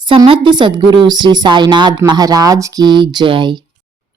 సమర్థ సద్గురు శ్రీ సాయినాథ్ మహారాజ్కి జై.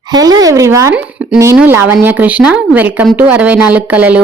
హలో ఎవ్రీవాన్ నేను లావణ్య కృష్ణ. వెల్కమ్ టు అరవై నాలుగు కళలు.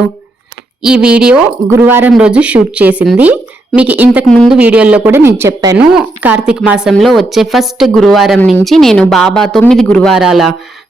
ఈ వీడియో గురువారం రోజు షూట్ చేసింది. మీకు ఇంతకు ముందు వీడియోల్లో కూడా నేను చెప్పాను కార్తీక మాసంలో వచ్చే ఫస్ట్ గురువారం నుంచి నేను బాబా తొమ్మిది గురువారాల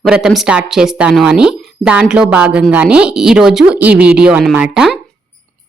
వ్రతం స్టార్ట్ చేస్తాను అని దాంట్లో భాగంగానే ఈరోజు ఈ వీడియో అన్నమాట.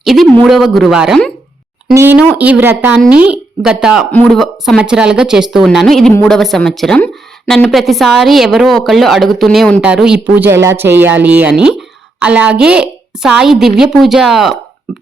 ఇది మూడవ గురువారం. నేను ఈ వ్రతాన్ని గత మూడు సంవత్సరాలుగా చేస్తూ ఉన్నాను. ఇది మూడవ సంవత్సరం. నన్ను ప్రతిసారి ఎవరో ఒకళ్ళు అడుగుతూనే ఉంటారు ఈ పూజ ఎలా చేయాలి? అని. అలాగే సాయి దివ్య పూజ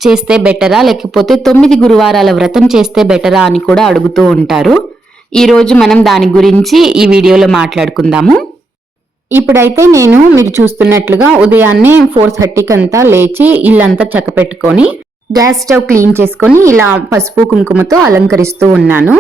చేస్తే బెటరా? లేకపోతే తొమ్మిది గురువారాల వ్రతం చేస్తే బెటరా అని కూడా అడుగుతూ ఉంటారు. ఈరోజు మనం దాని గురించి ఈ వీడియోలో మాట్లాడుకుందాము. ఇప్పుడైతే నేను మీరు చూస్తున్నట్లుగా ఉదయాన్నే ఫోర్ థర్టీకి అంతా లేచి ఇల్లంతా చక్కపెట్టుకొని గ్యాస్ స్టవ్ క్లీన్ చేసుకొని ఇలా పసుపు కుంకుమతో అలంకరిస్తూ ఉన్నాను.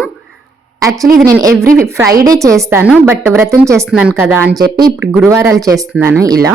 యాక్చువల్లీ ఇది నేను ఎవ్రీ ఫ్రైడే చేస్తాను బట్ వ్రతం చేస్తున్నాను కదా అని చెప్పి ఇప్పుడు గురువారాలు చేస్తున్నాను ఇలా.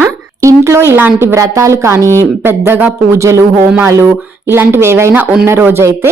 ఇంట్లో ఇలాంటి వ్రతాలు కానీ పెద్దగా పూజలు హోమాలు ఇలాంటివి ఏవైనా ఉన్న రోజైతే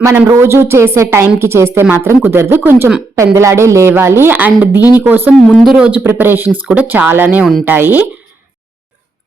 మనం రోజు చేసే టైంకి చేస్తే మాత్రం కుదరదు. కొంచెం పెందలాడే లేవాలి. అండ్ దీనికోసం ముందు రోజు ప్రిపరేషన్స్ కూడా చాలానే ఉంటాయి.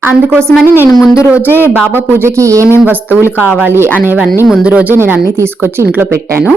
అందుకోసమని నేను ముందు రోజే బాబా పూజకి ఏమేం వస్తువులు కావాలి అనేవన్నీ ముందు రోజే నేను అన్ని తీసుకొచ్చి ఇంట్లో పెట్టాను.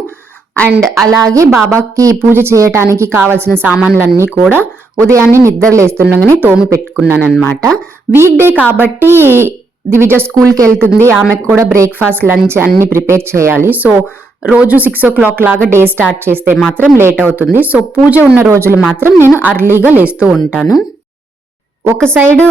అండ్ అలాగే బాబాకి పూజ చేయటానికి కావాల్సిన సామాన్లన్నీ కూడా ఉదయాన్నే నిద్ర లేస్తుండగానే తోమి పెట్టుకున్నాను అనమాట వీక్ డే కాబట్టి దివిజ స్కూల్కి వెళ్తుంది. ఆమెకు కూడా బ్రేక్ఫాస్ట్ లంచ్ అన్ని ప్రిపేర్ చేయాలి. సో రోజు సిక్స్ ఓ క్లాక్ లాగా డే స్టార్ట్ చేస్తే మాత్రం లేట్ అవుతుంది. సో పూజ ఉన్న రోజులు మాత్రం నేను అర్లీగా లేస్తూ ఉంటాను. ఒక సైడు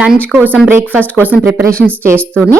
లంచ్ కోసం బ్రేక్ఫాస్ట్ కోసం ప్రిపరేషన్స్ చేస్తూనే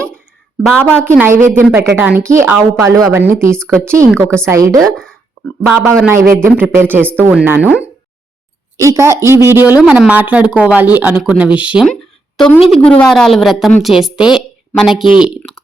బాబాకి నైవేద్యం పెట్టడానికి ఆవు పాలు అవన్నీ తీసుకొచ్చి ఇంకొక సైడ్ బాబా నైవేద్యం ప్రిపేర్ చేస్తూ ఉన్నాను. ఇక ఈ వీడియోలో మనం మాట్లాడుకోవాలి అనుకున్న విషయం తొమ్మిది గురువారాలు వ్రతం చేస్తే మనకి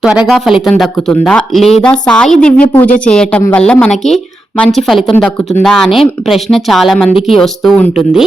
త్వరగా ఫలితం దక్కుతుందా? లేదా సాయి దివ్య పూజ చేయటం వల్ల మనకి మంచి ఫలితం దక్కుతుందా? అనే ప్రశ్న చాలా మందికి వస్తూ ఉంటుంది.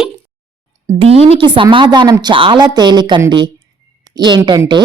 దీనికి సమాధానం చాలా తేలికండి. ఏంటంటే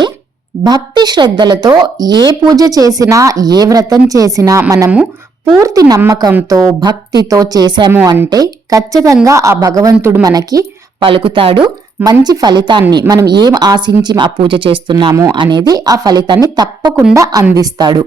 భక్తి శ్రద్ధలతో ఏ పూజ చేసినా ఏ వ్రతం చేసినా మనము పూర్తి నమ్మకంతో భక్తితో చేశాము అంటే ఖచ్చితంగా ఆ భగవంతుడు మనకి పలుకుతాడు. మంచి ఫలితాన్ని మనం ఏం ఆశించి ఆ పూజ చేస్తున్నాము అనేది ఆ ఫలితాన్ని తప్పకుండా అందిస్తాడు.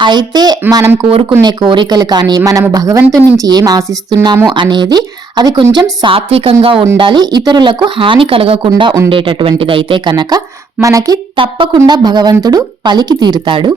అయితే మనం కోరుకునే కోరికలు కానీ మనము భగవంతుని నుంచి ఏం ఆశిస్తున్నాము అనేది అది కొంచెం సాత్వికంగా ఉండాలి. ఇతరులకు హాని కలగకుండా ఉండేటటువంటిది అయితే కనుక మనకి తప్పకుండా భగవంతుడు పలికి తీరుతాడు.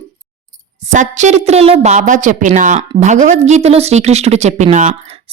సచ్చరిత్రలో బాబా చెప్పిన భగవద్గీతలో శ్రీకృష్ణుడు చెప్పిన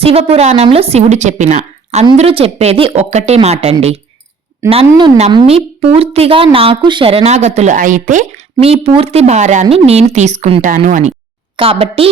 శివపురాణంలో శివుడు చెప్పిన అందరూ చెప్పేది ఒక్కటే మాట అండి నన్ను నమ్మి పూర్తిగా నాకు శరణాగతులు అయితే మీ పూర్తి భారాన్ని నేను తీసుకుంటాను అని. కాబట్టి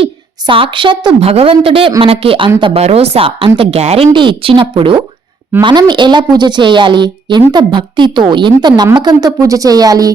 సాక్షాత్తు భగవంతుడే మనకి అంత భరోసా అంత గ్యారంటీ ఇచ్చినప్పుడు మనం ఎలా పూజ చేయాలి? ఎంత భక్తితో ఎంత నమ్మకంతో పూజ చేయాలి?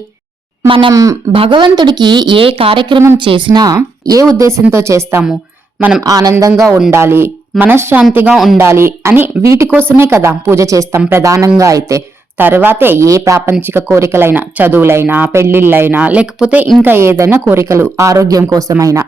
మనం భగవంతుడికి ఏ కార్యక్రమం చేసినా ఏ ఉద్దేశంతో చేస్తాము? మనం ఆనందంగా ఉండాలి మనశ్శాంతిగా ఉండాలి అని వీటి కోసమే కదా పూజ చేస్తాం ప్రధానంగా అయితే. తర్వాతే ఏ ప్రాపంచిక కోరికలైనా చదువులైనా పెళ్ళిళ్ళైనా లేకపోతే ఇంకా ఏదైనా కోరికలు ఆరోగ్యం కోసమైనా.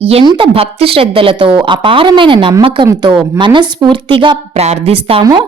ఎంత భక్తి శ్రద్ధలతో అపారమైన నమ్మకంతో మనస్ఫూర్తిగా ప్రార్థిస్తామో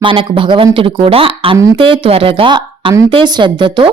మనకు భగవంతుడు కూడా అంతే త్వరగా అంతే శ్రద్ధతో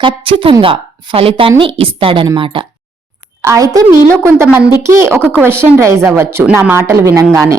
ఖచ్చితంగా ఫలితాన్ని ఇస్తాడనమాట. అయితే మీలో కొంతమందికి ఒక క్వశ్చన్ రైజ్ అవ్వచ్చు నా మాటలు వినంగానే.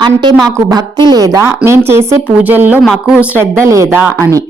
అంటే మాకు భక్తి లేదా మేం చేసే పూజల్లో మాకు శ్రద్ధ లేదా అని.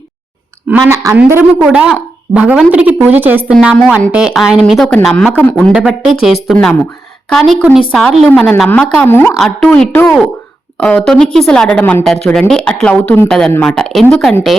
మన అందరము కూడా భగవంతుడికి పూజ చేస్తున్నాము అంటే ఆయన మీద ఒక నమ్మకం ఉండబట్టే చేస్తున్నాము. కానీ కొన్నిసార్లు మన నమ్మకము అటు ఇటు ఆ, అంటారు చూడండి అట్లా అవుతుంటదన్నమాట ఎందుకంటే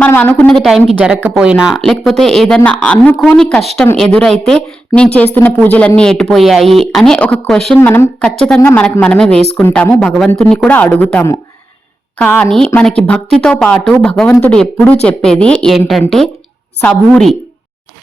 మనం అనుకున్నది టైంకి జరగకపోయినా లేకపోతే ఏదన్నా అనుకోని కష్టం ఎదురైతే నేను చేస్తున్న పూజలన్నీ ఎటుపోయాయి అనే ఒక క్వశ్చన్ మనం ఖచ్చితంగా మనకు మనమే వేసుకుంటాము భగవంతుణ్ణి కూడా అడుగుతాము. కానీ మనకి భక్తితో పాటు భగవంతుడు ఎప్పుడూ చెప్పేది ఏంటంటే సబూరి.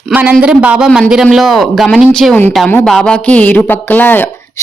మనందరం బాబా మందిరంలో గమనించే ఉంటాము బాబాకి ఇరుపక్కల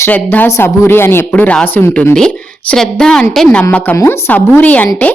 శ్రద్ధ సబూరి అని ఎప్పుడు రాసి ఉంటుంది. శ్రద్ధ అంటే నమ్మకము సబూరి అంటే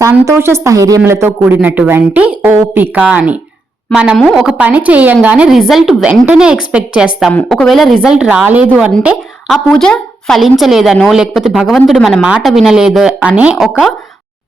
సంతోష స్థైర్యములతో కూడినటువంటి ఓపిక అని. మనము ఒక పని చేయంగానే రిజల్ట్ వెంటనే ఎక్స్పెక్ట్ చేస్తాము. ఒకవేళ రిజల్ట్ రాలేదు అంటే ఆ పూజ ఫలించలేదనో లేకపోతే భగవంతుడు మన మాట వినలేదు అనే ఒక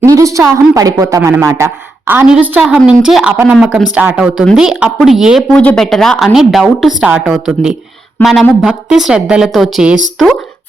నిరుత్సాహం పడిపోతాం అనమాట ఆ నిరుత్సాహం నుంచే అపనమ్మకం స్టార్ట్ అవుతుంది. అప్పుడు ఏ పూజ బెటరా అనే డౌట్ స్టార్ట్ అవుతుంది. మనము భక్తి శ్రద్ధలతో చేస్తూ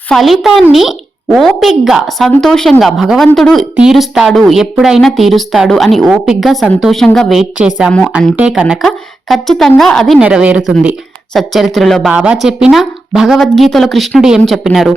ఫలితాన్ని ఓపిగ్గా సంతోషంగా భగవంతుడు తీరుస్తాడు ఎప్పుడైనా తీరుస్తాడు అని ఓపిగ్గా సంతోషంగా వెయిట్ చేశాము అంటే కనుక ఖచ్చితంగా అది నెరవేరుతుంది. సచ్చరిత్రలో బాబా చెప్పిన భగవద్గీతలో కృష్ణుడు ఏం చెప్పినారు?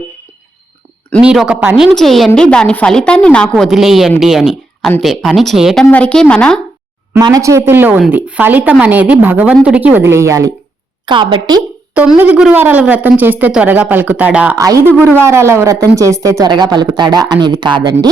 మీరు ఒక పనిని చేయండి దాని ఫలితాన్ని నాకు వదిలేయండి అని. అంతే పని చేయటం వరకే మన మన చేతుల్లో ఉంది. ఫలితం అనేది భగవంతుడికి వదిలేయాలి. కాబట్టి తొమ్మిది గురువారాల వ్రతం చేస్తే త్వరగా పలుకుతాడా? ఐదు గురువారాల వ్రతం చేస్తే త్వరగా పలుకుతాడా అనేది కాదండి.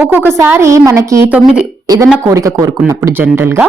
ఒక్కొక్కసారి మనకి తొమ్మిది ఏదన్నా కోరిక కోరుకున్నప్పుడు జనరల్గా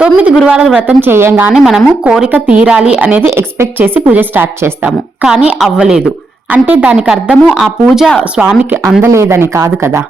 తొమ్మిది గురువారాల వ్రతం చేయంగానే మనము కోరిక తీరాలి అనేది ఎక్స్పెక్ట్ చేసి పూజ స్టార్ట్ చేస్తాము. కానీ అవ్వలేదు. అంటే దానికి అర్థము ఆ పూజ స్వామికి అందలేదని కాదు కదా.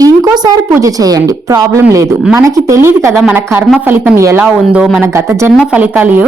ఇంకోసారి పూజ చేయండి. ప్రాబ్లం లేదు. మనకి తెలియదు కదా మన కర్మ ఫలితం ఎలా ఉందో మన గత జన్మ ఫలితాలు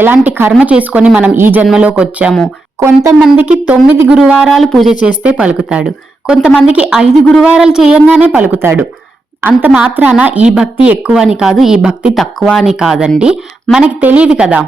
ఎలాంటి కర్మ చేసుకొని మనం ఈ జన్మలోకి వచ్చాము. కొంతమందికి తొమ్మిది గురువారాలు పూజ చేస్తే పలుకుతాడు. కొంతమందికి ఐదు గురువారాలు చేయంగానే పలుకుతాడు. అంత మాత్రాన ఈ భక్తి ఎక్కువ అని కాదు ఈ భక్తి తక్కువ అని కాదండి. మనకి తెలియదు కదా.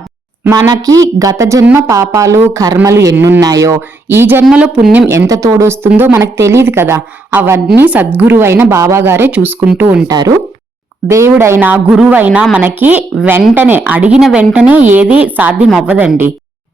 మనకి గత జన్మ పాపాలు కర్మలు ఎన్నున్నాయో? ఈ జన్మలో పుణ్యం ఎంత తోడొస్తుందో మనకు తెలియదు కదా. అవన్నీ సద్గురు అయిన బాబాగారే చూసుకుంటూ ఉంటారు. దేవుడైనా గురువైనా మనకి వెంటనే అడిగిన వెంటనే ఏది సాధ్యం అవ్వదండి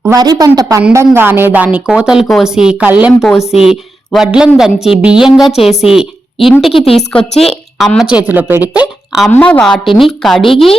వరి పంట పండంగానే దాన్ని కోతలు కోసి కళ్ళెం పోసి వడ్లను దంచి బియ్యంగా చేసి ఇంటికి తీసుకొచ్చి అమ్మ చేతిలో పెడితే అమ్మ వాటిని కడిగి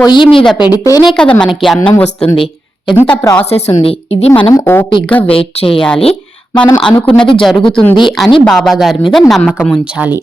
పొయ్యి మీద పెడితేనే కదా మనకి అన్నం వస్తుంది. ఎంత ప్రాసెస్ ఉంది? ఇది మనం ఓపిగ్గా వెయిట్ చేయాలి. మనం అనుకున్నది జరుగుతుంది అని బాబా గారి మీద నమ్మకం ఉంచాలి.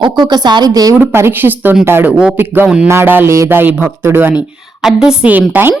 ఒక్కొక్కసారి దేవుడు పరీక్షిస్తుంటాడు ఓపిక్గా ఉన్నాడా లేదా ఈ భక్తుడు అని. అట్ ద సేమ్ టైం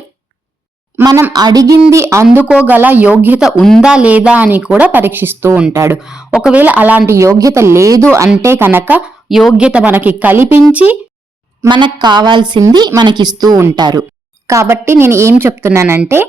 మనం అడిగింది అందుకోగల యోగ్యత ఉందా లేదా అని కూడా పరీక్షిస్తూ ఉంటాడు. ఒకవేళ అలాంటి యోగ్యత లేదు అంటే కనుక యోగ్యత మనకి కల్పించి మనకు కావాల్సింది మనకిస్తూ ఉంటారు. కాబట్టి నేను ఏం చెప్తున్నానంటే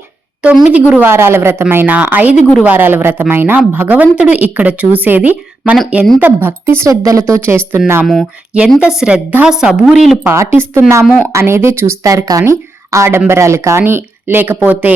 తొమ్మిది గురువారాల వ్రతమైన ఐదు గురువారాల వ్రతమైన భగవంతుడు ఇక్కడ చూసేది మనం ఎంత భక్తి శ్రద్ధలతో చేస్తున్నామో ఎంత శ్రద్ధ సబూరీలు పాటిస్తున్నామో అనేదే చూస్తారు కానీ ఆడంబరాలు కానీ లేకపోతే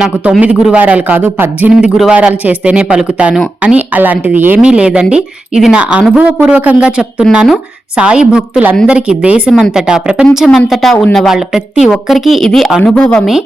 నాకు తొమ్మిది గురువారాలు కాదు పద్దెనిమిది గురువారాలు చేస్తేనే పలుకుతాను అని అలాంటిది ఏమీ లేదండి. ఇది నా అనుభవపూర్వకంగా చెప్తున్నాను. సాయి భక్తులందరికీ దేశమంతటా ప్రపంచమంతటా ఉన్న వాళ్ళ ప్రతి ఒక్కరికి ఇది అనుభవమే.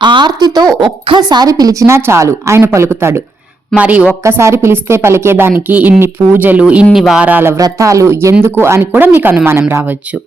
ఆర్తితో ఒక్కసారి పిలిచినా చాలు ఆయన పలుకుతాడు. మరి ఒక్కసారి పిలిస్తే పలికేదానికి ఇన్ని పూజలు ఇన్ని వారాల వ్రతాలు ఎందుకు అని కూడా మీకు అనుమానం రావచ్చు.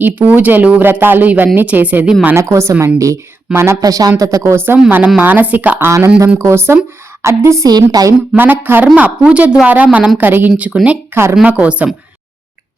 ఈ పూజలు వ్రతాలు ఇవన్నీ చేసేది మన కోసం అండి మన ప్రశాంతత కోసం మన మానసిక ఆనందం కోసం అట్ ది సేమ్ టైం మన కర్మ పూజ ద్వారా మనం కరిగించుకునే కర్మ కోసం.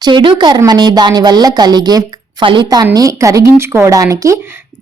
చెడు కర్మని దానివల్ల కలిగే ఫలితాన్ని కరిగించుకోవడానికి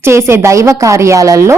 చేసే దైవ కార్యాలలో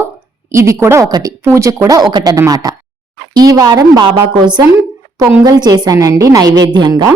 ఇది కూడా ఒకటి పూజ కూడా ఒకటనమాట ఈ వారం బాబా కోసం పొంగల్ చేశానండి నైవేద్యంగా.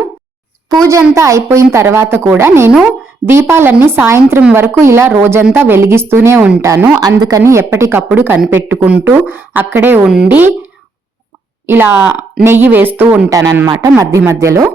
పూజంతా అయిపోయిన తర్వాత కూడా నేను దీపాలన్నీ సాయంత్రం వరకు ఇలా రోజంతా వెలిగిస్తూనే ఉంటాను. అందుకని ఎప్పటికప్పుడు కనిపెట్టుకుంటూ అక్కడే ఉండి ఇలా నెయ్యి వేస్తూ ఉంటానన్నమాట మధ్య మధ్యలో.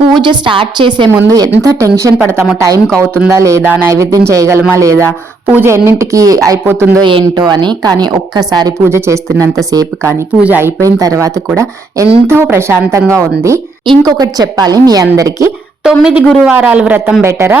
పూజ స్టార్ట్ చేసే ముందు ఎంత టెన్షన్ పడతామో టైంకి అవుతుందా లేదా నైవేద్యం చేయగలమా లేదా పూజ ఎన్నింటికి అయిపోతుందో ఏంటో అని కానీ ఒక్కసారి పూజ చేస్తున్నంతసేపు కానీ పూజ అయిపోయిన తర్వాత కూడా ఎంతో ప్రశాంతంగా ఉంది. ఇంకొకటి చెప్పాలి మీ అందరికీ. తొమ్మిది గురువారాల వ్రతం బెటరా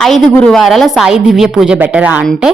ఐదు గురువారాల సాయి దివ్య పూజ బెటరా అంటే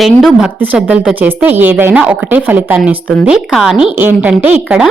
రెండు భక్తి శ్రద్ధలతో చేస్తే ఏదైనా ఒకటే ఫలితాన్ని ఇస్తుంది. కానీ ఏంటంటే ఇక్కడ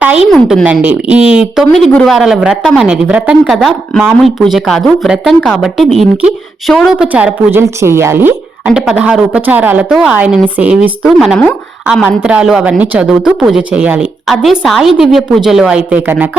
టైం ఉంటుందండి. ఈ తొమ్మిది గురువారాల వ్రతం అనేది వ్రతం కదా? మామూలు పూజ కాదు. వ్రతం కాబట్టి దీనికి షోడోపచార పూజలు చేయాలి. అంటే పదహారు ఉపచారాలతో ఆయనని సేవిస్తూ మనము ఆ మంత్రాలు అవన్నీ చదువుతూ పూజ చేయాలి. అదే సాయి దివ్య పూజలో అయితే కనుక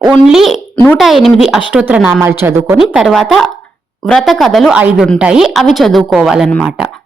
ఓన్లీ నూట ఎనిమిది అష్టోత్తర నామాలు చదువుకొని తర్వాత వ్రత కథలు ఐదు ఉంటాయి అవి చదువుకోవాలన్నమాట.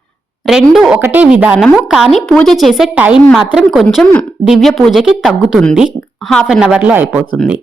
రెండు ఒకటే విధానము కానీ పూజ చేసే టైం మాత్రం కొంచెం దివ్య పూజకి తగ్గుతుంది. హాఫ్ అన్ అవర్లో అయిపోతుంది.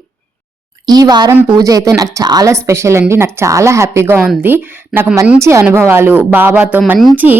ఈ వారం పూజ అయితే నాకు చాలా స్పెషల్ అండి. నాకు చాలా హ్యాపీగా ఉంది. నాకు మంచి అనుభవాలు బాబాతో మంచి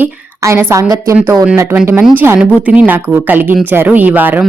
ఆయన సాంగత్యంతో ఉన్నటువంటి మంచి అనుభూతిని నాకు కలిగించారు ఈ వారం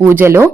పూజలో.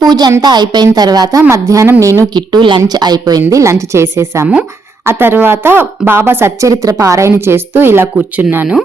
పూజ అంతా అయిపోయిన తర్వాత మధ్యాహ్నం నేను కిట్టు లంచ్ అయిపోయింది. లంచ్ చేసేసాము. ఆ తర్వాత బాబా సచ్చరిత్ర పారాయణ చేస్తూ ఇలా కూర్చున్నాను.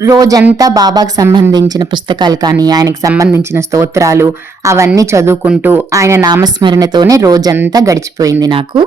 రోజంతా బాబాకు సంబంధించిన పుస్తకాలు కానీ ఆయనకు సంబంధించిన స్తోత్రాలు అవన్నీ చదువుకుంటూ ఆయన నామస్మరణతోనే రోజంతా గడిచిపోయింది నాకు.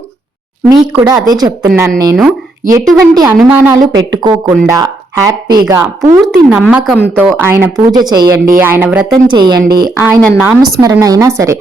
మీకు కూడా అదే చెప్తున్నాను నేను. ఎటువంటి అనుమానాలు పెట్టుకోకుండా హ్యాపీగా పూర్తి నమ్మకంతో ఆయన పూజ చేయండి ఆయన వ్రతం చేయండి ఆయన నామస్మరణ అయినా సరే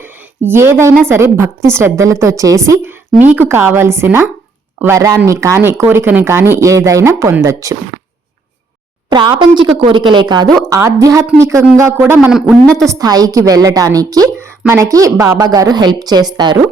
ఏదైనా సరే భక్తి శ్రద్ధలతో చేసి మీకు కావలసిన వరాన్ని కానీ కోరికని కానీ ఏదైనా పొందొచ్చు. ప్రాపంచిక కోరికలే కాదు ఆధ్యాత్మికంగా కూడా మనం ఉన్నత స్థాయికి వెళ్ళటానికి మనకి బాబా గారు హెల్ప్ చేస్తారు.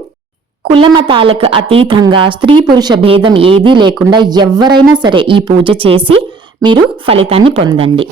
కులమతాలకు అతీతంగా స్త్రీ పురుష భేదం ఏదీ లేకుండా ఎవరైనా సరే ఈ పూజ చేసి మీరు ఫలితాన్ని పొందండి.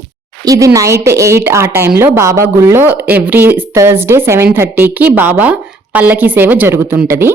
ఇది నైట్ ఎయిట్ ఆ టైంలో బాబా గుళ్ళో ఎవ్రీ థర్స్డే సెవెన్ థర్టీకి బాబా పల్లకి సేవ జరుగుతుంటది.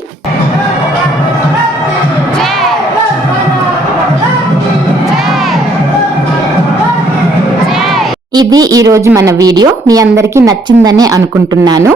ఇది ఈరోజు మన వీడియో. మీ అందరికీ నచ్చిందని అనుకుంటున్నాను.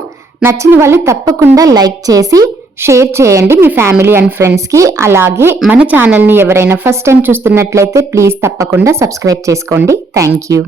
నచ్చిన వాళ్ళు తప్పకుండా లైక్ చేసి షేర్ చేయండి మీ ఫ్యామిలీ అండ్ ఫ్రెండ్స్కి అలాగే మన ఛానల్ని ఎవరైనా ఫస్ట్ టైం చూస్తున్నట్లయితే ప్లీజ్ తప్పకుండా సబ్స్క్రైబ్ చేసుకోండి. Thank you.